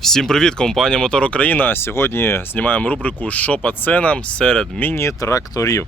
Всім привіт, компанія Мотор Україна. Сьогодні знімаємо рубрику «Що по ценам серед міні-тракторів.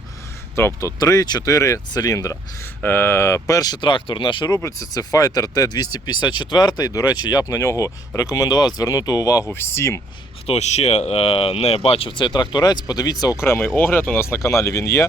Тобто 3-4 циліндра. Е, перший трактор в нашій рубриці це Fighter T254. До речі, я б на нього рекомендував звернути увагу всім, хто ще е, не бачив цей тракторець. Подивіться окремий огляд. У нас на каналі він є.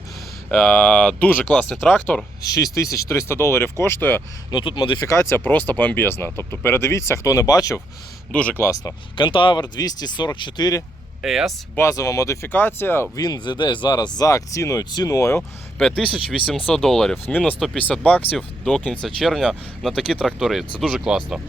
Е, Дуже класний трактор, 6300 доларів коштує. Ну тут модифікація просто бомбезна. Тобто передивіться, хто не бачив, дуже класно. Кентавр 244 S, базова модифікація. Він йде зараз за акційною ціною 5800 доларів. Мінус 150 баксів до кінця червня на такі трактори. Це дуже класно.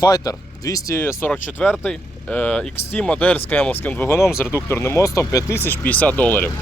Fighter 244 е, XT модель з каємовським двигуном з редукторним мостом 5050 доларів.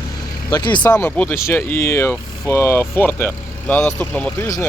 Такий самий буде ще і в е, Форте на наступному тижні.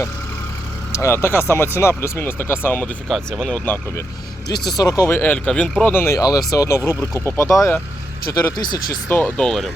Е, Така сама ціна, плюс-мінус така сама модифікація, вони однакові. 240-й Елька, він проданий, але все одно в рубрику попадає. 4100 доларів.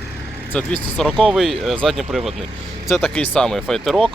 Це 240-й е, задньоприводний. Це такий самий файтерок.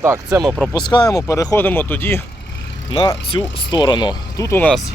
Так, це ми пропускаємо, переходимо тоді на цю сторону. Тут у нас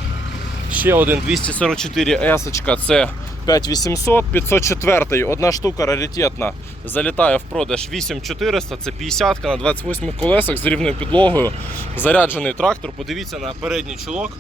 ще один 244 S, це 5800, 504 одна штука раритетна. Залітає в продаж 8400, це 50 на 28 колесах з рівною підлогою. Заряджений трактор. Подивіться на передній чулок.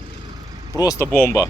Просто бомба.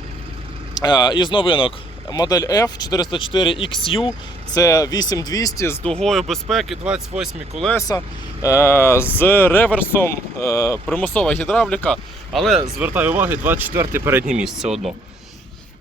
Е, Із новинок модель F404XU. Це 8200 з дугою безпеки, 28 колеса, е, з реверсом, е, примусова гідравліка, але звертаю увагу, 24 переднє місце одно.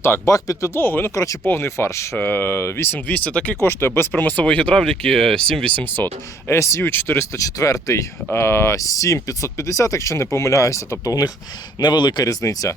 Так, бак під підлогою, ну коротше, повний фарш. Е, 8200 такий коштує, без примусової гідравліки 7800. SU 404 е, 7550, якщо не помиляюся, тобто у них невелика різниця.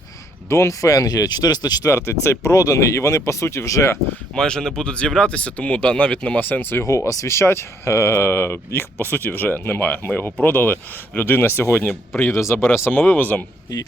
Донфенгі 404 цей проданий, і вони по суті вже майже не будуть з'являтися, тому да, навіть нема сенсу його освіщати. Е, їх по суті вже немає. Ми його продали. Людина сьогодні приїде, забере самовивозом і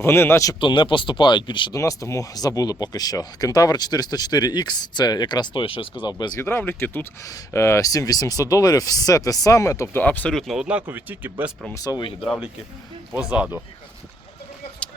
вони начебто не поступають більше до нас, тому забули поки що. Кентавр 404X це якраз той, що я сказав, без гідравліки. Тут е, 7800 доларів, все те саме, тобто абсолютно однакові, тільки без примусової гідравліки позаду.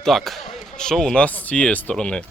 Так, що у нас з цієї сторони?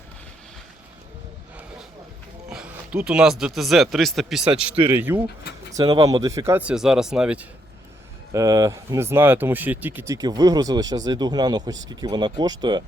Тут у нас DTZ 354U. Це нова модифікація. Зараз навіть е, не знаю, тому що її тільки-тільки вигрузили. Зараз зайду гляну, хоч скільки вона коштує.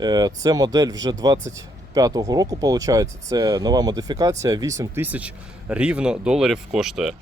Е, це модель вже 25-го року, виходить. Це нова модифікація, 8 тисяч рівно доларів коштує.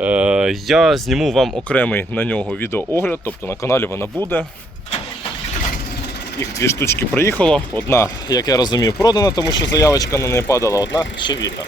Е, я зніму вам окремий на нього відеоогляд, тобто на каналі вона буде. Їх дві штучки приїхало. Одна, як я розумію, продана, тому що заявочка на неї падала, одна ще вільна.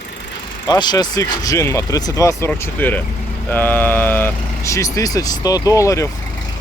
HSX Jinma 3244. Е, 6100 доларів.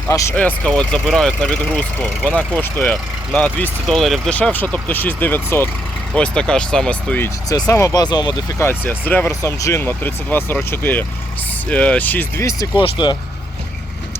HS от забирають на відгрузку. Вона коштує на 200 доларів дешевше, тобто 6900. Ось така ж сама стоїть. Це сама базова модифікація з реверсом Jinma 3244. Е, 6200 коштує.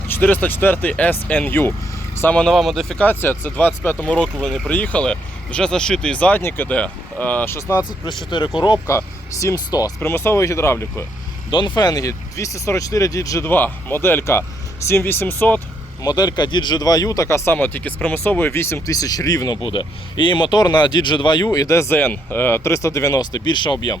404 SNU. Саме нова модифікація, це 25-му року вони приїхали. Вже зашитий заднік іде, е, 16 плюс 4 коробка, 7100 з примусовою гідравлікою. Донфенгі 244 DG2, моделька 7800, моделька DG2U, така сама, тільки з примусовою 8000 рівно буде. І мотор на DG2U іде е, 390, більше об'єм.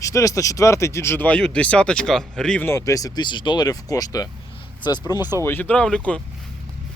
404 DG2U, десяточка, рівно 10 тисяч доларів коштує. Це з примусовою гідравлікою,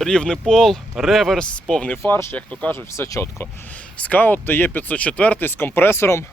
рівний пол, реверс, повний фарш, як то кажуть, все чітко. Скаут TE504 з компресором.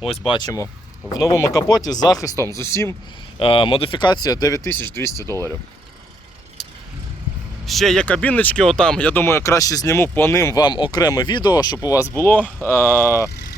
Ось бачимо. В новому капоті з захистом, з усім. Е, Модифікація 9200 доларів. Ще є кабіночки отам. Я думаю, краще зніму по ним вам окреме відео, щоб у вас було. Е,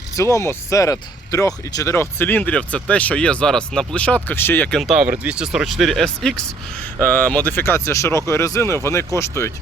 В цілому серед трьох і чотирьох циліндрів це те, що є зараз на площадках. Ще є Кентавр 244 SX, е, модифікація широкою резиною. Вони коштують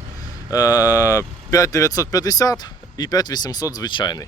е, 5950 і 5800 звичайний.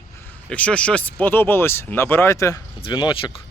Якщо щось сподобалось, набирайте дзвіночок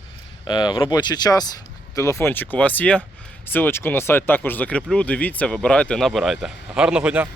е, в робочий час. Телефончик у вас є. Силочку на сайт також закріплю. Дивіться, вибирайте, набирайте. Гарного дня!